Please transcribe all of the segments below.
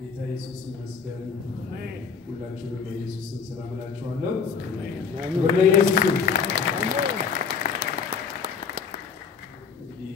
ጌታ ኢየሱስ ይመስገን። ሁላችሁንም በኢየሱስም ሰላም እላችኋለሁ። ክብር ለኢየሱስ እንግዲህ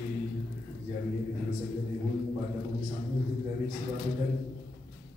እግዚአብሔር የተመሰገነ ይሁን። ባለፈው ሳምንት እግዚአብሔር ሲባርከን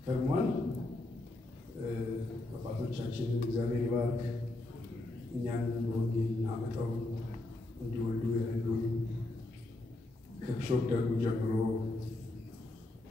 ከርሟል። አባቶቻችን እግዚአብሔር ይባርክ። እኛን በወንጌል አመጠው እንዲወልዱ የረዱን ከ Bishop ደጉ ጀምሮ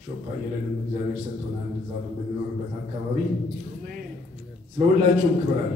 Bishop አየለንም እግዚአብሔር ሰጥቶናል። እዛ በምንኖርበት አካባቢ ስለ ሁላችሁም ክብር አለ።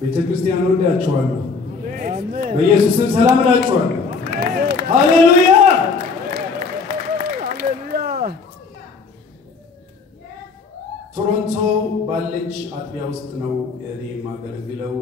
ቤተ ክርስቲያን ወዳችኋለሁ። በኢየሱስም ሰላም እላችኋለሁ። ሃሌሉያ! ቶሮንቶ ባለች አጥቢያ ውስጥ ነው እኔ የማገለግለው።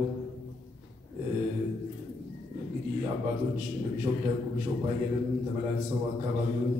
እንግዲህ አባቶች Bishop ደጉ Bishop አየለም ተመላልሰው አካባቢውን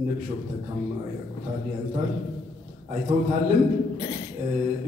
እነ Bishop ተካም ያውቁታል፣ ያዩታል፣ አይተውታልም።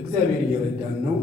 እግዚአብሔር እየረዳን ነው።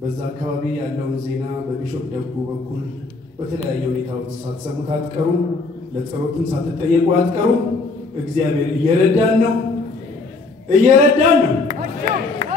በዛ አካባቢ ያለውን ዜና በ Bishop ደጉ በኩል በተለያየ ሁኔታዎች ሳትሰሙት አትቀሩም። ለጸሎትም ሳትጠየቁ አትቀሩም። እግዚአብሔር እየረዳን ነው፣ እየረዳን ነው፣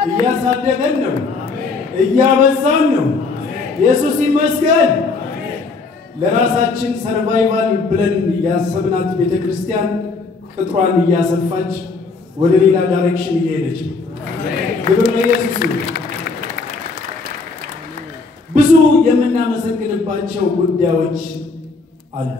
እያሳደገን ነው፣ እያበዛን ነው። ኢየሱስ ይመስገን። ለራሳችን survival ብለን ያሰብናት ቤተ ክርስቲያን ቅጥሯን እያሰፋች ወደ ሌላ direction እየሄደች ነው። ክብር ለኢየሱስ ብዙ የምናመሰግንባቸው ጉዳዮች አሉ።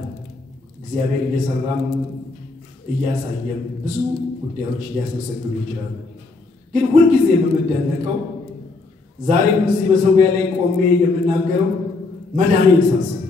እግዚአብሔር እየሰራም እያሳየም ብዙ ጉዳዮች ሊያስመሰግኑ ይችላሉ። ግን ሁልጊዜ የምንደነቀው ዛሬም እዚህ መሰዊያ ላይ ቆሜ የምናገረው መድኃኒን ሳስብ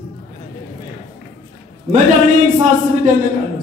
መድኃኒን ሳስብ እደነቃለሁ።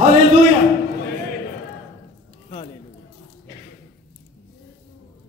ሃሌሉያ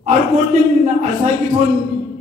አድርጎልን አሳይቶን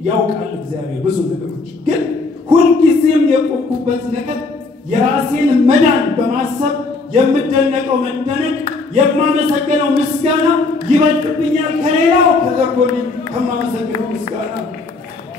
ያውቃል እግዚአብሔር ብዙ ነገሮች። ግን ሁልጊዜም የቆምኩበት ነገር የራሴን መዳን በማሰብ የምደነቀው መደነቅ የማመሰግነው ምስጋና ይበልጥብኛል ከሌላው ተደርጎልኝ ከማመሰግነው ምስጋና።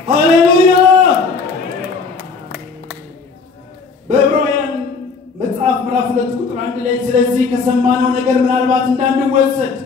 ሃሌሉያ በዕብራውያን መጽሐፍ ምዕራፍ ሁለት ቁጥር አንድ ላይ ስለዚህ ከሰማነው ነገር ምናልባት እንዳንወሰድ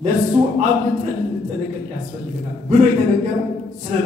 ለእሱ አብልጠን ልንጠነቀቅ ያስፈልገናል ብሎ የተነገረው ስለ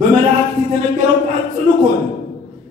በመላእክት የተነገረው ቃል ጽኑ ከሆነ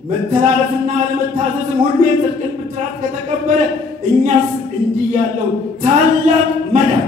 መተላለፍና አለመታዘዝም ሁሉ የጽድቅን ብድራት ከተቀበለ እኛስ እንዲህ ያለው ታላቅ መዳን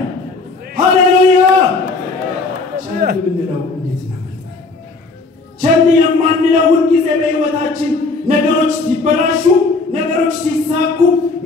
ሃሌሉያ ቸል የምንለው እንዴት እናመልጣለን? ቸል የማንለው ሁልጊዜ በሕይወታችን ነገሮች ሲበላሹ፣ ነገሮች ሲሳኩ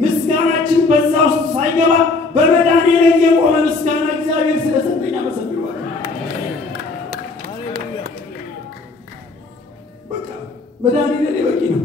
ምስጋናችን በዛ ውስጥ ሳይገባ በመዳኔ ላይ የቆመ ምስጋና እግዚአብሔር ስለሰጠኝ አመሰግነዋለሁ። በቃ መዳኔ ለኔ በቂ ነው።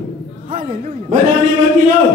መዳኔ በቂ ነው።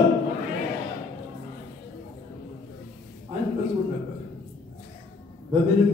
አንድ መዝሙር ነበር በምንም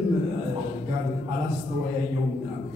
ጋር አላስተወያየውም ምናምን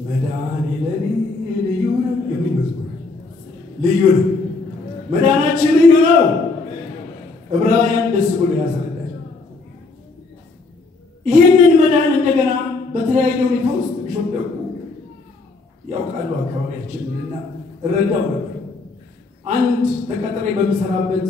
መዳኔ ለኔ ልዩ ነው የሚል መዝሙር ልዩ ነው። መዳናችን ልዩ ነው። ዕብራውያን ደስ ብሎ ያስረዳል። ይህንን መዳን እንደገና በተለያየ ሁኔታ ውስጥ Bishop ደጉ ያውቃሉ አካባቢያችንንና እረዳው ነበር። አንድ ተቀጥሬ በምሰራበት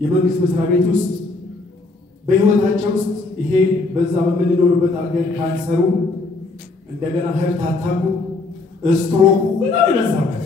የመንግስት መስሪያ ቤት ውስጥ በህይወታቸው ውስጥ ይሄ በዛ በምንኖርበት አገር ካንሰሩ እንደገና heart attack ኡ stroke ኡ በጣም ይበዛበት።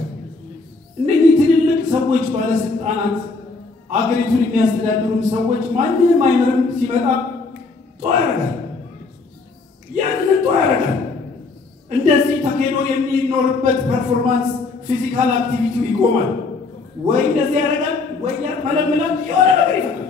እነዚህ ትልልቅ ሰዎች ባለስልጣናት፣ አገሪቱን የሚያስተዳድሩም ሰዎች ማንንም አይምርም ሲመጣ ጦ ያደርጋል፣ ያንን ጦ ያደርጋል። እንደዚህ ተካሂዶ የሚኖርበት performance physical activity ው ይቆማል። ወይ እንደዚህ ያደርጋል፣ ወይ ያጥመለምላል፣ የሆነ ነገር ይፈጥራል።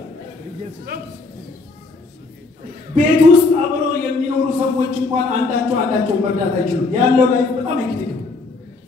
ቤት ውስጥ አብረው የሚኖሩ ሰዎች እንኳን አንዳቸው አንዳቸውን መርዳት አይችሉም። ያለው life በጣም hectic ነው።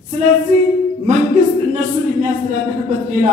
ስለዚህ መንግስት እነሱን የሚያስተዳድርበት ሌላ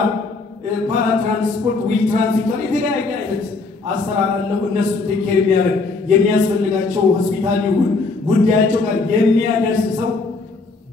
paratransport wheel transit የተለያየ አይነት አሰራር አለው። እነሱን take care የሚያደርግ የሚያስፈልጋቸው ሆስፒታል ይሁን ጉዳያቸው ጋር የሚያደርስ ሰው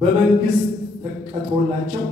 በመንግስት ተቀጥሮላቸው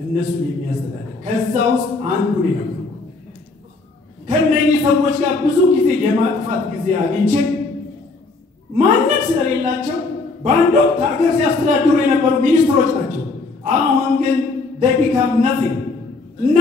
እነሱን የሚያስተዳድር ከዛ ውስጥ አንዱ ነው ከነኚህ ሰዎች ጋር ብዙ ጊዜ የማጥፋት ጊዜ አግኝቼ ማንም ስለሌላቸው በአንድ ወቅት ሀገር ሲያስተዳድሩ የነበሩ ሚኒስትሮች ናቸው። አሁን ግን become nothing እና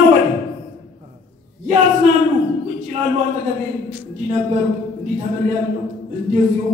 ያዝናሉ። ቁጭ ይላሉ። አጠገቤ እንዲህ ነበር፣ እንዲህ ተምሬያለሁ፣ እንደዚሁ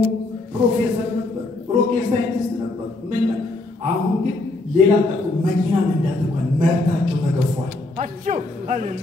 ፕሮፌሰር ነበር፣ ሮኬት ሳይንቲስት ነበር። ምን አሁን ግን ሌላ ቀጡ መኪና መንዳት እንኳን መብታቸው ተገፏል።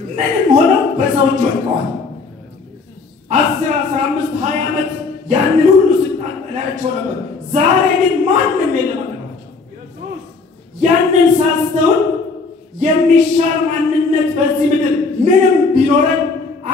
ምንም ሆነው በሰዎች ወድቀዋል። አስር አስራ አምስት ሀያ ዓመት ያንን ሁሉ ስልጣን ጥላያቸው ነበር። ዛሬ ግን ማንም የለም አጠገባቸው። ያንን ሳስተውል የሚሻር ማንነት በዚህ ምድር ምንም ቢኖረን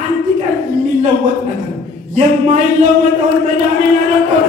አንድ ቀን የሚለወጥ ነገር የማይለወጠውን መዳንን ያደቀው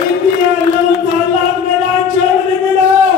እንዲህ ያለውን ታላቅ መዳንቸው ምንለው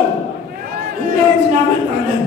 እንዴት እናመጣለን?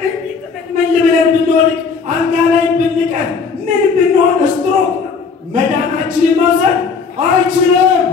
እንዲህ ጥቅምል ብለን ብንወድቅ አልጋ ላይ ብንቀር ምን ብንሆን ስትሮክ መዳናችንን መውሰድ አይችልም።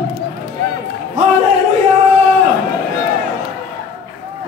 ሃሌሉያ!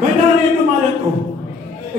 መዳኔን ነው ማለት ነው።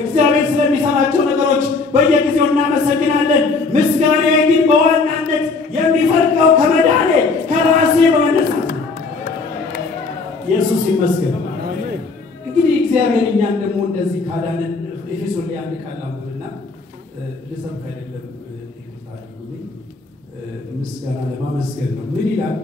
እግዚአብሔር ስለሚሰራቸው ነገሮች በየጊዜው እናመሰግናለን። ምስጋኔ ግን በዋናነት የሚፈልቀው ከመዳኔ ከራሴ በመነሳት ኢየሱስ ይመስገን። እንግዲህ እግዚአብሔር እኛን ደግሞ እንደዚህ ካዳንን ኤፌሶን ላይ አንድ ቃል አንብብና ልሰብክ አይደለም ምስጋና ለማመስገን ነው። ምን ይላል?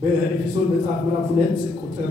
በኤፌሶን መጽሐፍ ምዕራፍ ሁለት ቁጥር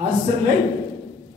አስር ላይ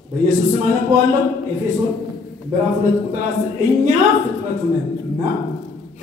በኢየሱስ አነበዋለሁ። ኤፌሶን ምዕራፍ ሁለት ቁጥር አስር እኛ ፍጥረቱ ነን እና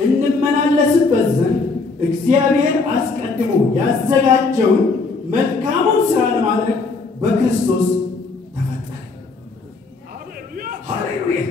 እንመላለስበት ዘንድ እግዚአብሔር አስቀድሞ ያዘጋጀውን መልካሙን ስራ ለማድረግ በክርስቶስ ተፈጠረ። ሃሌሉያ!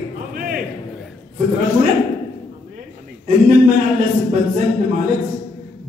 ፍጥረቱ ነን እንመላለስበት ዘንድ ማለት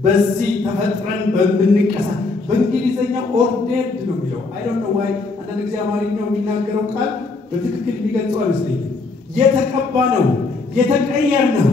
በዚህ ተፈጥረን በምንቀሳ በእንግሊዝኛ ordained ነው የሚለው። I don't know why አንዳንድ ጊዜ አማርኛው የሚናገረው ቃል በትክክል የሚገልጸው አይመስለኝም። የተቀባ ነው፣ የተቀየር ነው፣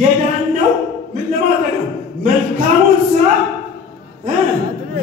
የዳን ነው። ምን ለማድረግ ነው? መልካሙን ስራ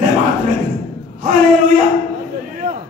ለማድረግ ነው። ሃሌሉያ!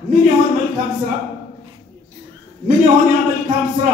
ምን የሆን መልካም ስራ? ምን የሆን ያ መልካም ስራ?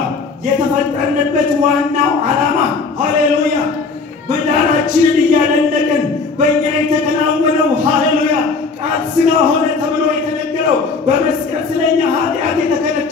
የተፈጠርንበት ዋናው ዓላማ ሃሌሉያ መዳናችንን እያደነቅን በእኛ የተከናወነው ሃሌሉያ ቃል ሥጋ ሆነ ተብሎ የተነገረው በመስቀል ስለኛ ኃጢአት የተከነቸረው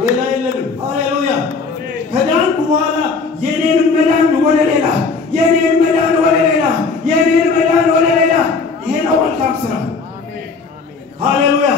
ሌላ የለንም። ሃሌሉያ ከዳንኩ በኋላ የኔን መዳን ወደ ሌላ የኔን መዳን ወደ ሌላ የኔን መዳን ወደ ሌላ። ይሄ ነው መልካም ስራ። ሃሌሉያ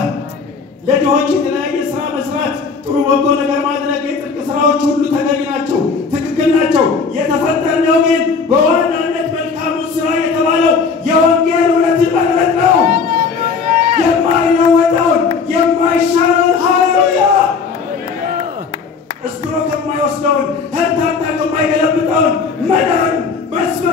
ለድሆች የተለያየ ስራ መስራት፣ ጥሩ በጎ ነገር ማድረግ፣ የጽድቅ ስራዎች ሁሉ ተገቢ ናቸው፣ ትክክል ናቸው። የተፈጠርነው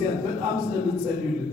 ክርስቲያን በጣም ስለምትጸልዩልን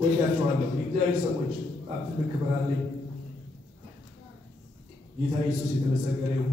ወዳችኋለሁ። የእግዚአብሔር ሰዎች በጣም ትልቅ ክብር አለኝ። ጌታ ኢየሱስ የተመሰገነ ይሁን።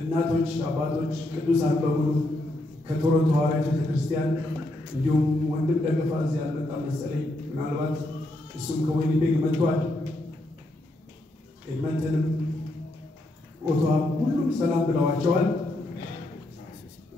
እናቶች፣ አባቶች፣ ቅዱሳን በሙሉ ከቶሮንቶ ሐዋርያት ቤተክርስቲያን እንዲሁም ወንድም ደገፋ እዚህ ያልመጣ መሰለኝ። ምናልባት እሱም ከዊኒፔግ መጥቷል። ኤድመንተንም ኦቶዋ ሁሉም ሰላም ብለዋቸዋል።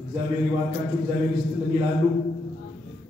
እግዚአብሔር ይባርካችሁ፣ እግዚአብሔር ይስጥልን ይላሉ።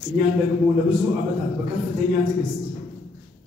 እኛን ደግሞ ለብዙ ዓመታት በከፍተኛ ትዕግስት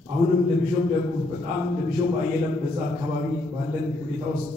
አሁንም ለ Bishop ደጉም በጣም ለ Bishop አየለም በዛ አካባቢ ባለን ሁኔታ ውስጥ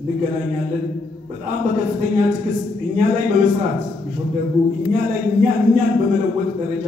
እንገናኛለን። በጣም በከፍተኛ ትዕግስት እኛ ላይ በመስራት Bishop ደጉ እኛ ላይ እኛ እኛን በመለወጥ ደረጃ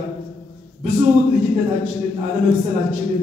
ብዙ ልጅነታችንን፣ አለመብሰላችንን፣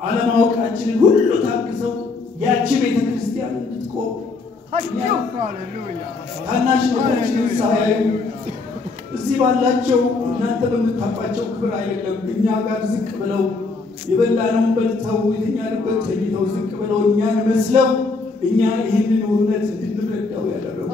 አለማወቃችንን ሁሉ ታግሰው ያቺ ቤተ ክርስቲያን እንድትቆም ታናሽነታችንን ሳያዩ እዚህ ባላቸው እናንተ በምታውቋቸው ክብር አይደለም እኛ ጋር ዝቅ ብለው የበላነውን በልተው የተኛንበት ተኝተው ዝቅ ብለው እኛን መስለው እኛ ይህንን እውነት እንድንረዳው ያደረጉ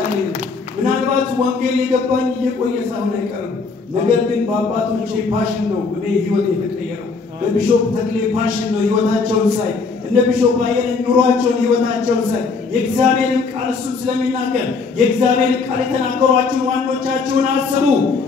አለኝ። ምናልባት ወንጌል የገባኝ እየቆየ ሳይሆን አይቀርም። ነገር ግን በአባቶቼ passion ነው እኔ ህይወት የተቀየረው። በ Bishop ተክሌ passion ነው ህይወታቸውን ሳይ እነ Bishop አየለ ኑሯቸውን ህይወታቸውን ሳይ የእግዚአብሔርን ቃል እሱ ስለሚናገር የእግዚአብሔርን ቃል የተናገሯችሁን ዋኖቻችሁን አስቡ።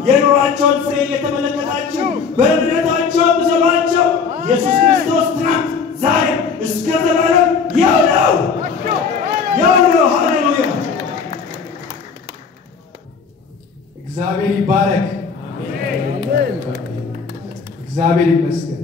የኑሯቸውን ፍሬ እየተመለከታችሁ በእምነታቸው ምሰሏቸው ኢየሱስ ክርስቶስ ትናንት ዛሬ እስከ ዘላለም ያው ነው ያው ነው። ሃሌሉያ! እግዚአብሔር ይባረክ። እግዚአብሔር ይመስገን።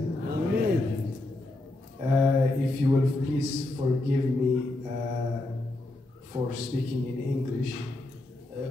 if you will please forgive me uh, for speaking in English.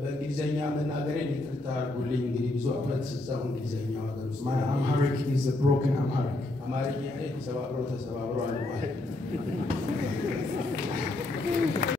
በእንግሊዝኛ መናገሬን ይቅርታ አድርጉልኝ። እንግዲህ ብዙ ዓመት እዛው እንግሊዝኛው ሀገር ውስጥ My Amharic is a broken Amharic. አማርኛ ተሰባብሮ ተሰባብሮ አልቋል።